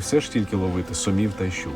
все ж тільки ловити сомів та щук.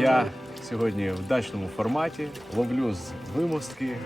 Я сьогодні в дачному форматі ловлю з вимостки.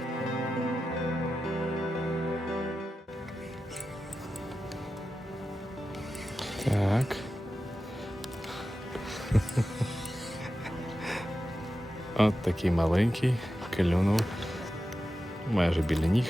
Так. От такий маленький клюнув майже біля ніг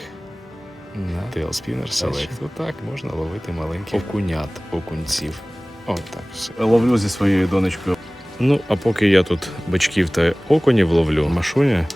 на Spinner Select. Отак можна ловити маленьких окунят, окунців. Отак все. Ловлю зі своєю донечкою. Ну, а поки я тут бачків та окунів ловлю, Машуня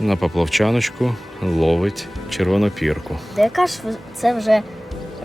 на поплавчаночку ловить червонопірку. Та яка ж це вже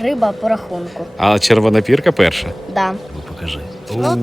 риба по рахунку? А червонопірка перша. Да. Ну, покажи. Ну,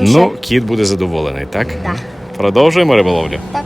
Ну, ще- кіт буде задоволений, так? Да. Продовжуємо риболовлю. Так.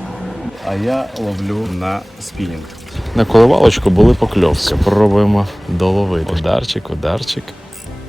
А я ловлю на спінінг. На коливалочку були покльовки. Пробуємо доловити. Ударчик, ударчик.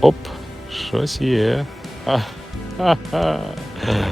Оп, щось є. А. На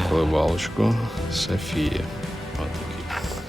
коливалочку Софія.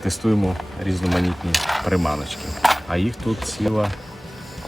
Тестуємо різноманітні приманочки. А їх тут ціла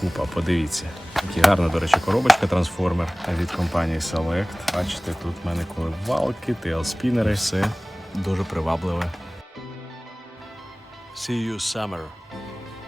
купа. Подивіться. Які гарна, до речі, коробочка трансформер від компанії Select. Бачите, тут в мене коливалки, тейлспінери, все дуже привабливе. See you summer.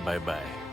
拜拜。